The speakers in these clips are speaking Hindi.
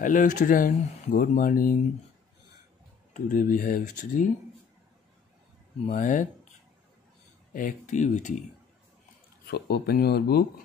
Hello student good morning today we have study math activity so open your book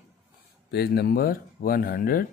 page number one hundred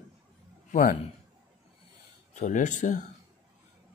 one so let's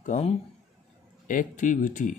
come activity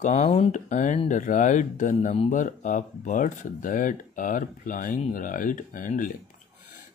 count and write the number of birds that are flying right and left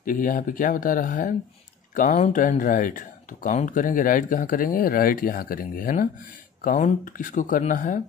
देखिए, यहाँ पे क्या बता रहा है? काउंट एंड राइट तो काउंट करेंगे राइट कहाँ करेंगे? राइट यहाँ करेंगे, है ना? काउंट किसको करना है?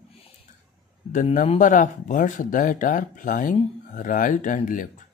The number of birds that are flying right and left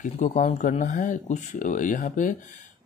किनको काउंट करना है? कुछ, यहाँ पे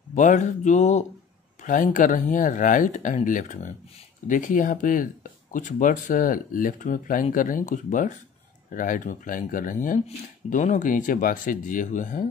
बर्ड जो फ्लाइंग कर रही हैं राइट एंड लेफ़्ट में। देखिए यहाँ पे कुछ बर्ड्स लेफ़्ट में फ्लाइंग कर रही हैं, कुछ बर्ड्स राइट में फ्लाइंग कर रही हैं। दोनों के नीचे बॉक्सेज दिए हुए हैं।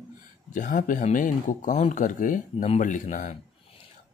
जहाँ पे हमें इनको काउंट करके नंबर लिखना है।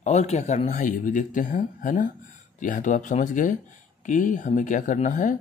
और क्या करना है, ये भी देखते हैं, है ना? तो यहाँ तो आप समझ गए कि हमें क्या करना है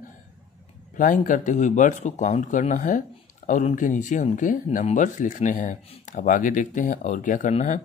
फ्लाइंग करते हुए बर्ड्स को काउंट करना है और उनके नीचे उनके नंबर्स लिखने हैं। अब आगे देखते हैं और क्या करना है।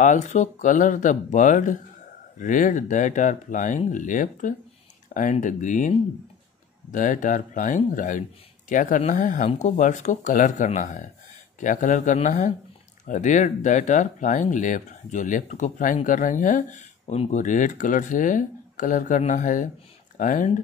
Also colour the bird red that are flying left and green that are flying right क्या करना है, हमको बर्ड्स को कलर करना है। क्या कलर करना है? Red that are flying left जो लेफ़्ट को फ्लाइंग कर रही हैं, उनको रेड कलर से कलर करना है। And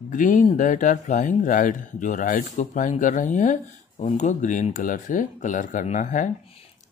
green that are flying right जो राइट को फ्लाइंग कर रही हैं, उनको ग्रीन कलर से कलर करना है।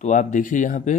तो आप देखिए यहाँ पे,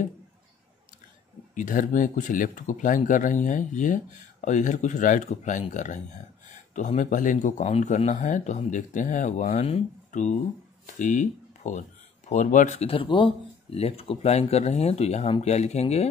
इधर में कुछ लेफ़्ट को फ्लाइंग कर रही हैं, ये, और इधर कुछ राइट को फ्लाइंग कर रही हैं। तो हमें पहले इनको काउंट करना है तो हम देखते हैं one two three four four birds किधर को लेफ़्ट को फ्लाइंग कर रही हैं तो यहाँ हम क्या लिखेंगे?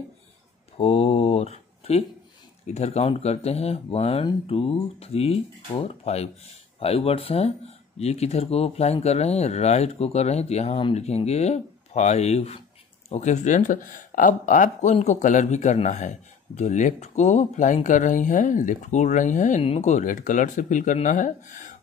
फोर ठीक? इधर काउंट करते हैं one two three four five five birds हैं, ये किधर को फ्लाइंग कर रहे हैं? राइट को कर रहे हैं तो यहाँ हम लिखेंगे फाइव ओके स्टूडेंट्स अब आपको इनको कलर भी करना है। जो लेफ़्ट को फ्लाइंग कर रही हैं लेफ़्ट को उड़ रही हैं, इनको रेड कलर से फिल करना है।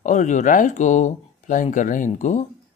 और जो राइट को फ्लाइंग कर रहे हैं, इनको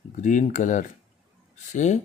ग्रीन कलर से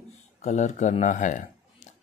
कलर करना है।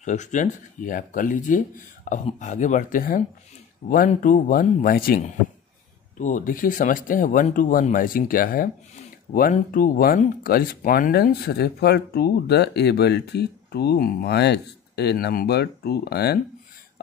सो स्टूडेंट्स ये आप कर लीजिए। अब हम आगे बढ़ते हैं। वन टू वन मैचिंग तो देखिए, समझते हैं वन टू वन मैचिंग क्या है। One to one correspondence refer to the ability to match a number to an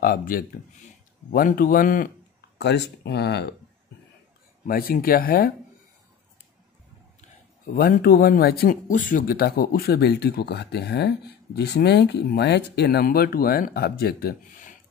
object one to one matching क्या है? वन टू वन मैचिंग उस योग्यता को, उस एबिलिटी को कहते हैं, जिसमें कि match a number to an object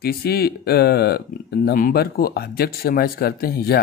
किसी नंबर को ऑब्जेक्ट से मैच करते हैं या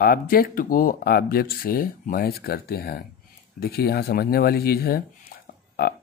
ऑब्जेक्ट को ऑब्जेक्ट से मैच करते हैं. देखिए, यहाँ समझने वाली चीज़ है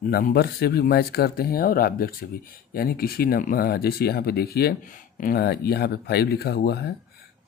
नंबर से भी मैच करते हैं और ऑब्जेक्ट से भी. यानी किसी जैसे यहाँ पे देखिए यहाँ पे फाइव लिखा हुआ है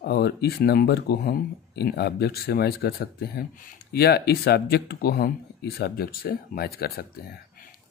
और इस नंबर को हम इन ऑब्जेक्ट से मैच कर सकते हैं, या इस ऑब्जेक्ट को हम इस ऑब्जेक्ट से मैच कर सकते हैं।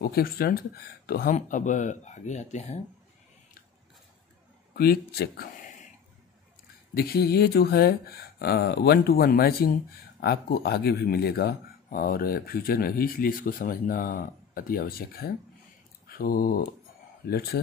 ओके स्टूडेंट्स तो हम अब आगे आते हैं। क्विक चेक देखिए, ये जो है वन टू वन मैचिंग आपको आगे भी मिलेगा और फ्यूचर में भी, इसलिए इसको समझना अति आवश्यक है। So let's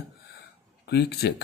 quick check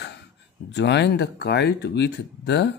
join the kite with the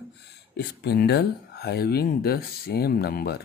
spindle having the same number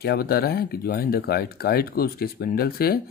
क्या बता रहा है कि ज्वाइन द काइट काइट को उसके स्पिंडल से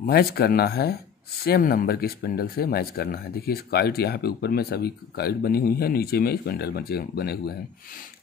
मैच करना है सेम नंबर के स्पिंडल से मैच करना है। देखिए, इस काइट यहाँ पे ऊपर में सभी काइट बनी हुई है, नीचे में स्पिंडल बचे, बने हुए हैं।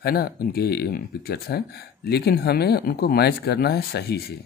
है ना? उनके पिक्चर्स हैं। लेकिन हमें उनको मैच करना है सही से,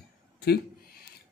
ठीक?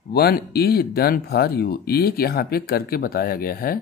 One is done for you एक यहाँ पे करके बताया गया है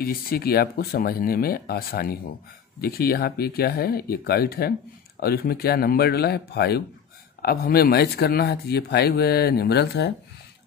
कि जिससे कि आपको समझने में आसानी हो। देखिए, यहाँ पे क्या है? ये काइट है और इसमें क्या नंबर डाला है? फाइव अब हमें मैच करना है तो ये फाइव निमरल्स है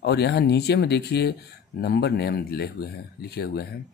और यहाँ नीचे में देखिए नंबर नेम ले हुए हैं, लिखे हुए हैं।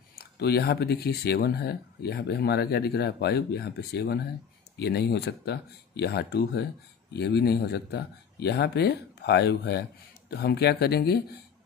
तो यहाँ पे देखिए सेवन है। यहाँ पे हमारा क्या दिख रहा है? फाइव यहाँ पे सेवन है। ये नहीं हो सकता। यहाँ टू है। ये भी नहीं हो सकता। यहाँ पे फाइव है। तो हम क्या करेंगे?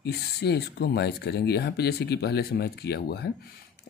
इससे इसको मैच करेंगे। यहाँ पे जैसे कि पहले से मैच किया हुआ है।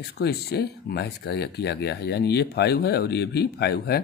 इसको इससे मैच किया गया है। यानी ये फाइव है और ये भी फाइव है।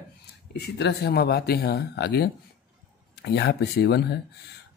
इसी तरह से हम अब आते हैं आगे। यहाँ पे सेवन है।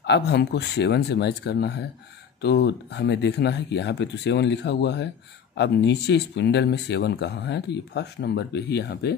अब हमको सेवन से मैच करना है। तो हमें देखना है कि यहाँ पे तो सेवन लिखा हुआ है। अब नीचे स्पिंडल में सेवन कहाँ है? तो ये फ़र्स्ट नंबर पे ही यहाँ पे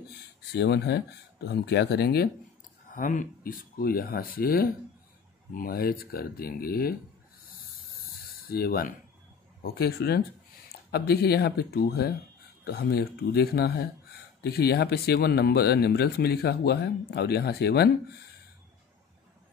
सेवन है। तो हम क्या करेंगे? हम इसको यहाँ से मैच कर देंगे सेवन ओके स्टूडेंट्स अब देखिए यहाँ पे टू है तो हमें टू देखना है। देखिए यहाँ पे सेवन नंबर निमरल्स में लिखा हुआ है, और यहाँ सेवन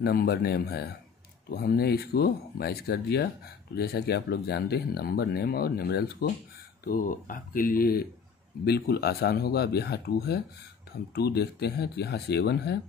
नंबर नेम है। तो हमने इसको मैच कर दिया। तो जैसा कि आप लोग जानते हैं नंबर नेम और निमरल्स को तो आपके लिए बिल्कुल आसान होगा। अब यहाँ टू है तो हम टू देखते हैं। तो यहाँ सेवन है,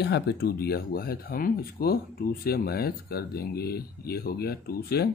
यहाँ पे टू दिया हुआ है तो हम इसको टू से मैच कर देंगे। ये हो गया टू से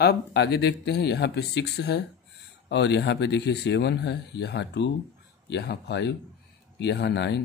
अब आगे देखते हैं, यहाँ पे सिक्स है, और यहाँ पे देखिए सेवन है, यहाँ टू यहाँ फाइव यहाँ नाइन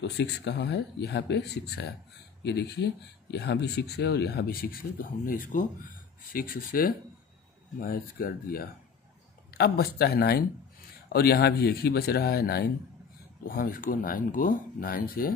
तो सिक्स कहाँ है? यहाँ पे सिक्स है ये देखिए, यहाँ भी सिक्स है और यहाँ भी सिक्स है तो हमने इसको सिक्स से मैच कर दिया। अब बचता है नाइन और यहाँ भी एक ही बच रहा है नाइन तो हम इसको नाइन को नाइन से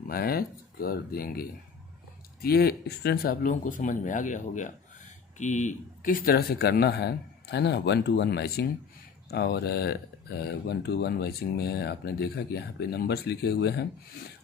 मैच कर देंगे। तो ये स्टूडेंट्स आप लोगों को समझ में आ गया हो गया कि किस तरह से करना है है ना? वन टू वन मैचिंग और वन टू वन मैचिंग में आपने देखा कि यहाँ पे नंबर्स लिखे हुए हैं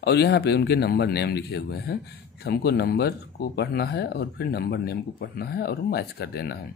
और यहाँ पे उनके नंबर नेम लिखे हुए हैं। तो हमको नंबर को पढ़ना है और फिर नंबर नेम को पढ़ना है और मैच कर देना है।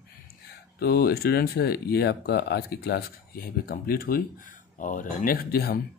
तो स्टूडेंट्स ये आपका आज की क्लास यहीं पे कंप्लीट हुई और नेक्स्ट डे हम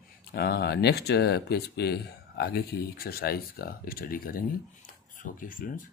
नेक्स्ट पेज पे आगे की एक्सरसाइज का स्टडी करेंगे। सो के स्टूडेंट्स